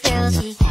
this